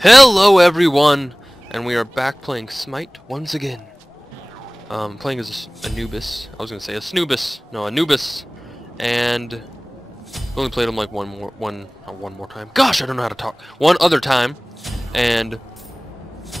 Hello everyone, and we are back playing Smite once again. Um, playing as Anubis. I was gonna say a Snoobus. No, Anubis. And we only played him like one more, one, uh, one more time. Gosh, I don't know how to talk. One other time, and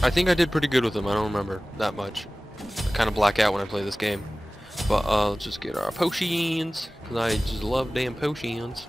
I think I did pretty good with him. I don't remember that much. I kind of black out when I play this game. But uh, let's just get our potions, because I just love damn potions.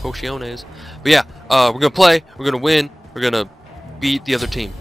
Potiones. But yeah, uh, we're gonna play. We're gonna win. We're gonna beat the other team.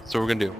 That's what we're gonna do.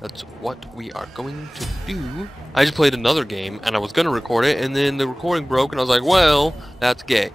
That's what we are going to do. I just played another game and I was gonna record it and then the recording broke and I was like, well, that's gay.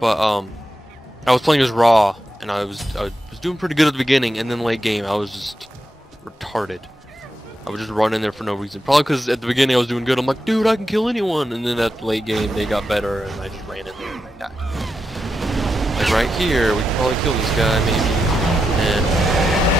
But um, I was playing as Ra and I was I was doing pretty good at the beginning and then late game I was just retarded. I would just run in there for no reason. Probably because at the beginning I was doing good. I'm like, dude, I can kill anyone. And then at the late game they got better and I just ran in there and I died. Like right here, we can probably kill this guy maybe. And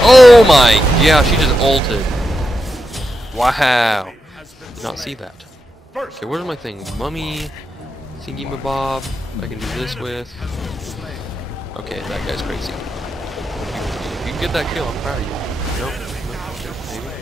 oh my yeah, she just ulted. Wow. Did not see that. Okay, where's my thing? Mummy, Thingy Mabob. I can do this with. Okay, that guy's crazy. If you can get that kill, I'm proud of you. Nope.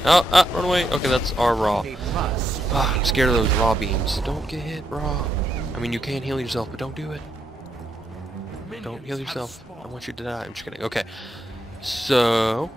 Oh, ah, run away. Okay, that's our Ra. Oh, I'm scared of those Ra beams. Don't get hit, Ra. I mean, you can heal yourself, but don't do it. Don't heal yourself. I want you to die. I'm just kidding. Okay. So...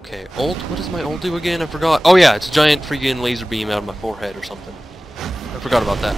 Okay, ult? What does my ult do again? I forgot. Oh yeah, it's a giant freaking laser beam out of my forehead or something. I forgot about that.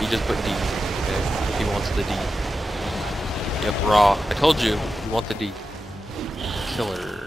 He just put D. Okay, he wants the D. Yep, Ra. I told you, you want the D. Killer.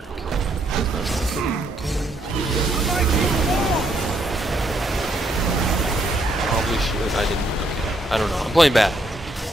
Probably should. I didn't. Okay. I don't know. I'm playing bad.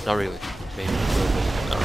Not really. Maybe. a little bit. No.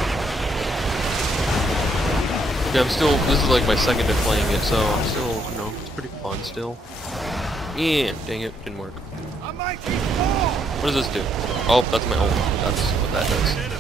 Yeah, I'm still, this is like my second to playing it, so I'm still, you know, it's pretty fun still. Yeah, dang it, didn't work. What does this do? Oh, that's my ult. That's what that does.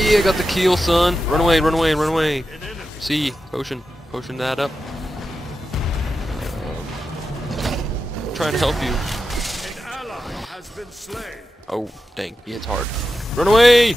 Yeah, I got the keel, son. Run away, run away, run away. See, potion, potion that up. Um, trying to help you. Oh, dang, he hits hard. Run away!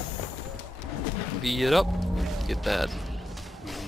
Be it up. Get that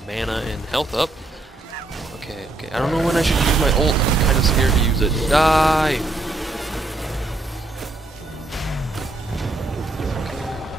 mana and health up. Okay, okay. I don't know when I should use my ult. I'm kind of scared to use it. Die!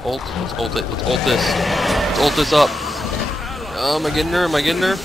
Ult. Let's ult it. Let's ult this. Let's ult this up. Oh, am I getting her? Am I getting her?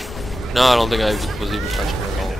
No, I don't think I was even touching her at all.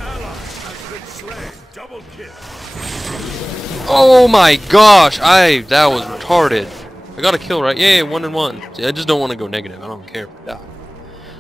Oh my gosh! I that was retarded. I got a kill, right? Yeah, one and one. See, I just don't want to go negative. I don't care die.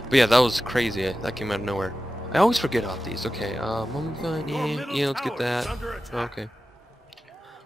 But yeah, that was crazy. That came out of nowhere. I always forget about these. Okay, uh, yeah, yeah, let's get that. Okay.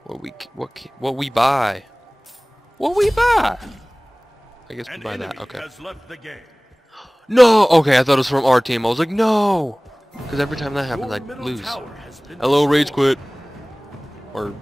What we, what, what we buy? What we buy? I guess we buy that. Okay. No. Okay, I thought it was from our team. I was like, no, because every time that happens, I lose. Hello, rage quit. Or,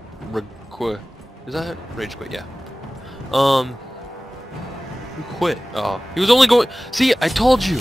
quit. Is that it? Rage quit? Yeah. Um, who quit? Oh, he was only going. See, I told you.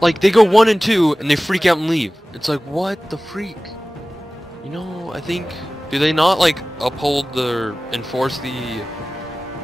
Like they go one and two, and they freak out and leave. It's like what the freak? You know, I think do they not like uphold the enforce the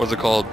what's it called?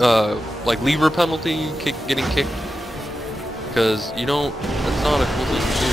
Uh, like lever penalty, kick, getting kicked. Because you don't. That's not a cool thing to do.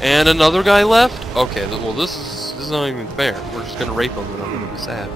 And another guy left. Okay, well this is this is not even fair. We're just gonna rape him and I'm gonna be sad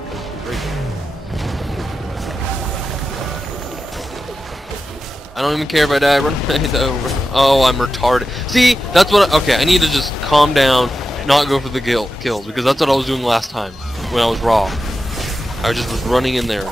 I don't even care if I die. Run. Oh, I'm retarded. See, that's what. I, okay, I need to just calm down, not go for the kill, kills because that's what I was doing last time when I was Ra. I just was running in there.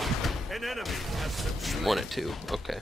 One and two. Okay.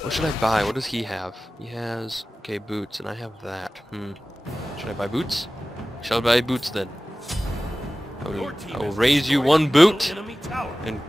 What should I buy? What does he have? He has okay boots, and I have that. Hmm. Should I buy boots? Shall I buy boots then. I will, I will raise you one boot, and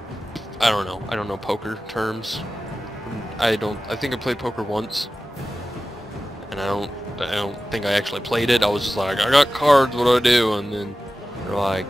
I don't know. I don't know poker terms. I don't. I think I played poker once, and I don't. I don't think I actually played it. I was just like, I got cards. What do I do? And then they're like,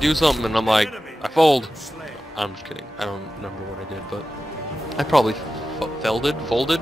do something, and I'm like, I fold. I'm just kidding. I don't remember what I did, but I probably folded, folded,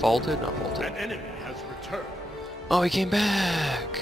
faulted? Not An faulted. enemy has returned. Oh, he came back!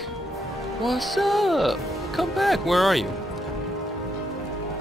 What's up? Come back, where are you?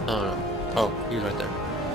Oh, no. Oh, he was right there.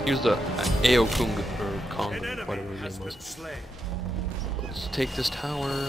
He was the uh, Ao Kung, or Kong, An whatever his name was. Let's take this tower.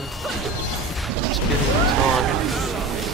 Just kidding, it's on.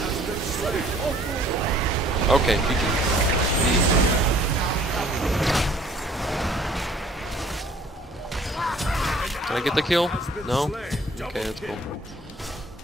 Okay. Can I get the kill? No? Okay, that's cool.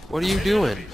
What are you doing?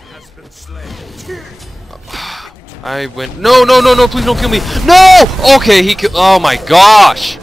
I went. No, no, no, no! Please don't kill me! No! Okay, he. Oh my gosh!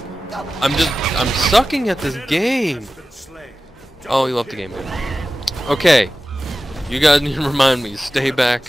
I'm just. I'm sucking at this game. Oh, he left the game. Okay. You guys need to remind me. Stay back.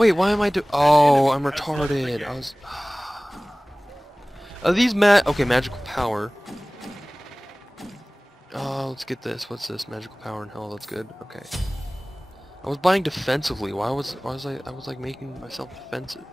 Wait, why am I do? Oh, I'm retarded. I was. Are these ma? Okay, magical power. Oh, let's get this. What's this? Magical power in hell. That's good. Okay. I was buying defensively. Why was why was I I was like making myself defensive?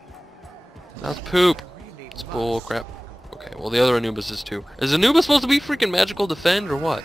That's poop. It's bull crap. Okay, well the other Anubis is too. Is Anubis supposed to be freaking magical defend or what?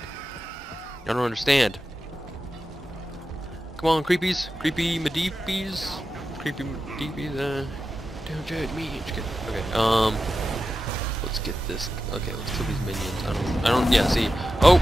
I don't understand. Come on, creepies, creepy Medeepies, creepy Medeepies. Uh, don't judge me. Okay. Um, let's get this. Okay, let's kill these minions. I don't. I don't. Yeah. See. Oh.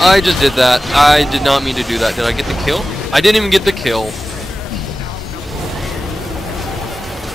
I just did that. I did not mean to do that. Did I get the kill? I didn't even get the kill.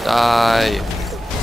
Die.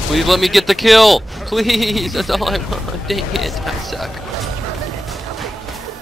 Please let me get the kill. Please. That's all I want. Dang it. I suck.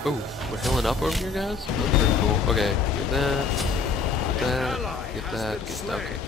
Oh, we're healing up over here, guys? That's pretty cool. Okay, get that. Get that. Get that. Get that. Okay.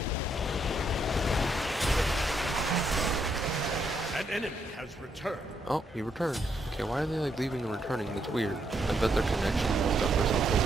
An enemy has returned. Oh, he returned. Okay, why are they like leaving and returning? That's weird. I bet their connection is up or something.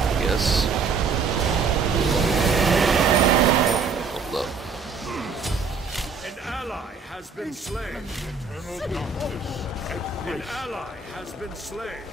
I guess. Hold up. An ally has been slain. An ally has been slain.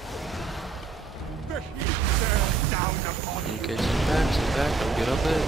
Okay, sit back, sit back, don't get up there.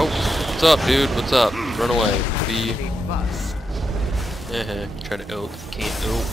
Oh, what's up, dude? What's up? Run away. Be. Uh-huh. Try to ult. Can't ult.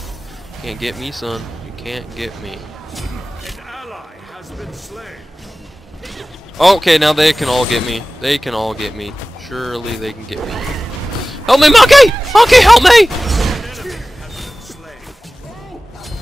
Can't get me, son. You can't get me. Okay, now they can all get me. They can all get me. Surely they can get me. Help me, Monkey! Monkey, help me!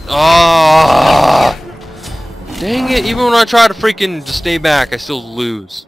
Ah! Dang it, even when I try to freaking stay back, I still lose.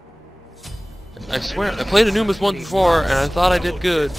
I swear, I played Anubis once before, and I thought I did good.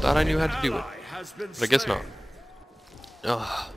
Thought I knew how to do it. But I guess not. Ugh.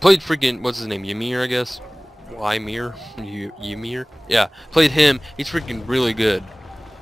Played freaking, what's his name, Ymir, I guess? Ymir? Ymir? Yeah, played him. He's freaking really good.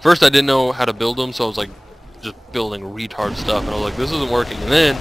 First I didn't know how to build him, so I was like, just building retard stuff, and I was like, this isn't working. And then,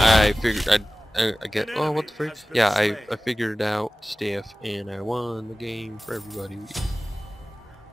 I figured, I, I, I get, oh, what the freak? Yeah, I, I figured out stuff, and I won the game for everybody.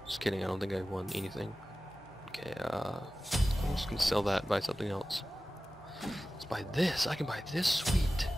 Just kidding, I don't think I won anything. Okay, uh, I'm just gonna sell that, buy something else. Let's buy this. I can buy this. Sweet.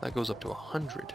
That goes up to a hundred.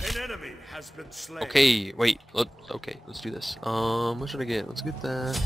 An enemy has been slain. Okay, wait. Let, okay, let's do this. Um, what should I get? Let's get that.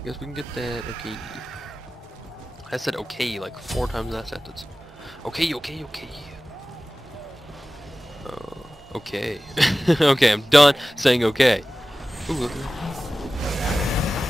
I guess we can get that. Okay. I said okay like four times that sentence. Okay, okay, okay. Uh, okay. okay, I'm done saying okay. Ooh, that.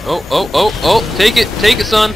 Oh, oh, oh, oh, take it, take it, son.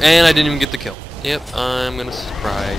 And I didn't even get the kill. Yep, I'm gonna try.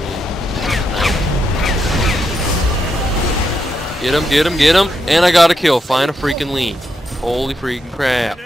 Get him, get him, get him. And I got a kill. Find a freaking lean. Holy freaking crap.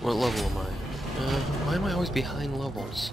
What level am I? Uh, why am I always behind levels?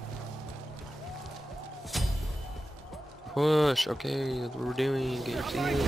Push. Okay, that's what we're doing. Get your shield.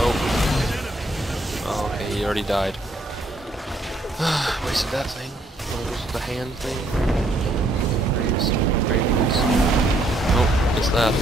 Oh. Oh, okay, he already died. Wasted that thing. Oh, this is the hand thing. Graves. Graves. Oh, it's that.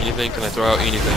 Anything? Can I throw out anything?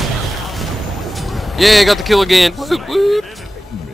Yeah, I got the kill again. Whoop, whoop.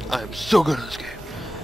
I am so good at this game.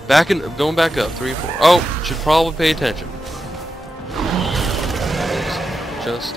Back in, going back up, three, four. Oh, should probably pay attention. Just.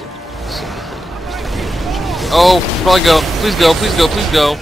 Oh, probably go. Please go, please go, please go.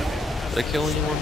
Did I kill anyone?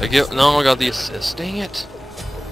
I get no, I got the assist. Dang it!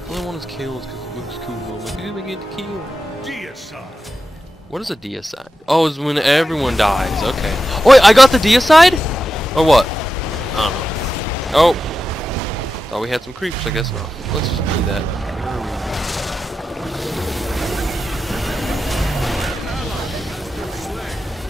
Only one is killed because it looks cool. I'm like, ooh, I get the kill. Deicide. What is a deicide? Oh, it's when everyone dies. Okay. Oh, wait, I got the deicide? Or what? I don't know. Oh. Thought we had some creeps. I guess not. Let's just do that.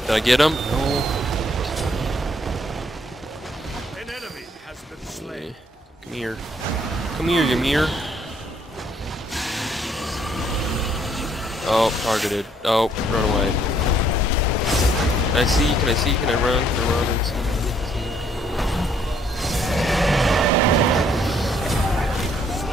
Did I get him? No. An enemy has been slain. Come here. Come here, Ymir. Oh, targeted. Oh, run away. Can I see? Can I see? Can I run? Can I run and see?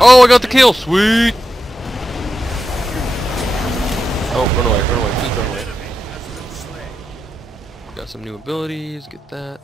Oh, I got the kill! Sweet! Oh, run away, run away, please run away. Got some new abilities, get that.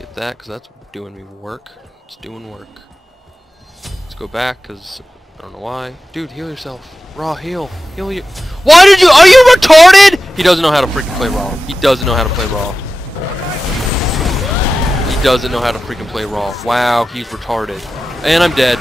Get that, because that's doing me work. It's doing work. Let's go back, because I don't know why. Dude, heal yourself. Ra, heal. Heal you. Why did you- Are you retarded?! He doesn't know how to freaking play Ra. He doesn't know how to play Ra. He doesn't know how to freaking play Ra. Wow, he's retarded. And I'm dead.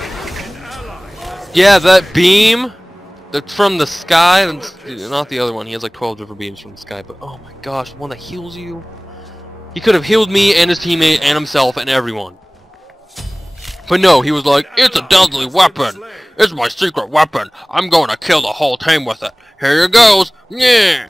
An ally has Yeah, that beam that's from the sky, and not the other one. He has like 12 different beams from the sky, but oh my gosh, one that heals you. He could have healed me and his teammate and himself and everyone. But no, he was like, it's a deadly weapon. It's my secret weapon. I'm going to kill the whole team with it. Here it goes. Yeah.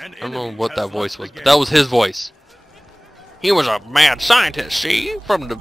I don't know what that voice was, but that was his voice. He was a mad scientist, see? From the...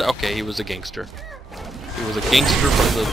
Okay, he was a gangster. He was a gangster from the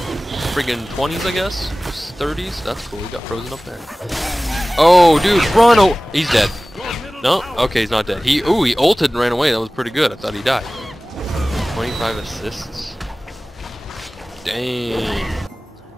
friggin' 20s, I guess? 30s? That's cool, he got frozen up there. Oh, dude, run! Oh, he's dead. No? Okay, he's not dead. He, ooh, he ulted and ran away. That was pretty good. I thought he died. 25 assists. Dang.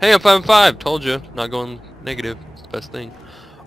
Hey, I'm 5 and 5. Told you. Not going negative. It's the best thing.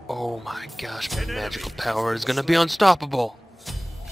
Oh my gosh, my magical power is gonna be unstoppable.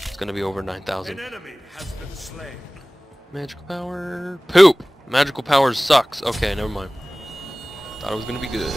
It's gonna be over An 9,000. enemy has been slain. Magical power. Poop! Magical powers sucks. Okay, never mind. Thought it was gonna be good.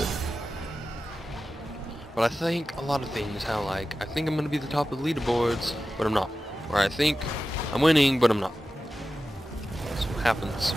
But I think a lot of things how like, I think I'm gonna be the top of the leaderboards, but I'm not. Or I think I'm winning, but I'm not. That's what happens.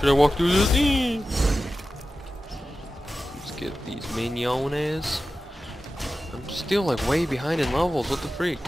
Should I walk through this? Let's get these mignones. I'm still like way behind in levels, what the freak?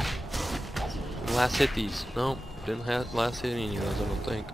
Last hit these. Nope, didn't have last hit any of those, I don't think.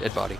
Dead body.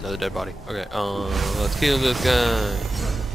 Another dead body. Okay, uh, let's kill this guy.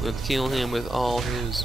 Let's kill him with all his...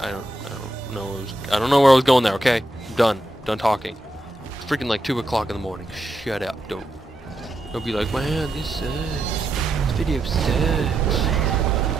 I don't, I don't know, was- I don't know where I was going there, okay? Done. Done talking. It's freaking like 2 o'clock in the morning. Shut up, don't. Don't be like, man, this sucks. This video sucks.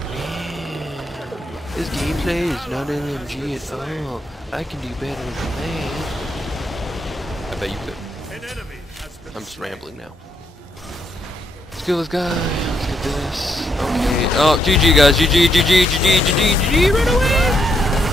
Man, this gameplay is not LMG at all. I can do better than that. I bet you could. An enemy has been I'm just rambling now. Kill this guy. Let's get this. Okay. Oh, GG guys. GG, GG, GG, GG, GG. Run away.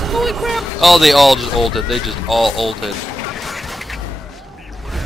Holy crap. Oh, they all just ulted. They just all ulted.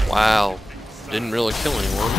Wow. Didn't really kill anyone.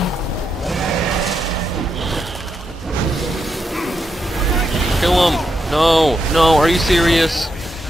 Kill him. No. No. Are you serious?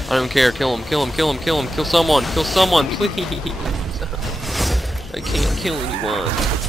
I don't care. Kill him. Kill him. Kill him. Kill him. Kill someone. Kill someone. Please. I can't kill anyone.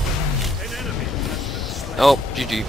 Oh, GG.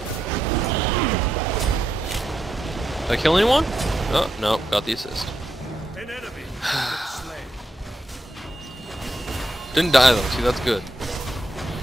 Did I kill anyone? Oh, no, got the assist. An enemy has been slain. Didn't die though, see that's good.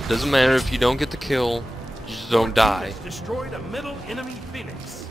Doesn't matter if you don't get the kill, you just don't die. Destroyed a middle enemy phoenix.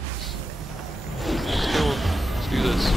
Let's kill him. Let's do this.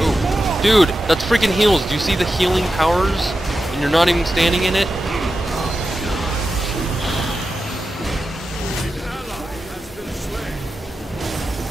Oh, dude, that's freaking heals. Do you see the healing powers? And you're not even standing in it?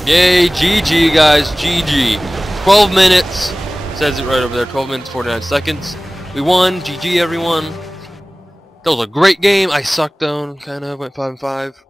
Yay, GG guys, GG. 12 minutes, says it right over there, 12 minutes, 49 seconds. We won, GG everyone. That was a great game. I sucked though, kind of, went 5 and 5.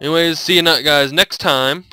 Anyways, see you guys next time.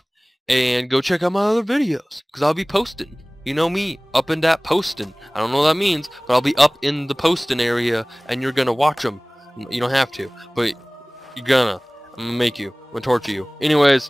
And go check out my other videos, because I'll be posting. You know me, up in that posting. I don't know what that means, but I'll be up in the posting area, and you're gonna watch them. You don't have to, but you're gonna. I'm gonna make you. I'm gonna torture you. Anyways,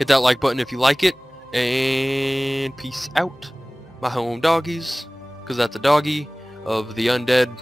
hit that like button if you like it, and peace out, my home doggies, because that's a doggy of the undead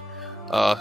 Uh,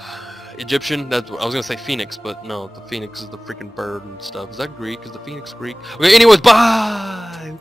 Egyptian. That's I was gonna say phoenix, but no, the phoenix is the freaking bird and stuff. Is that Greek? Is the phoenix Greek? Okay. Anyways, bye.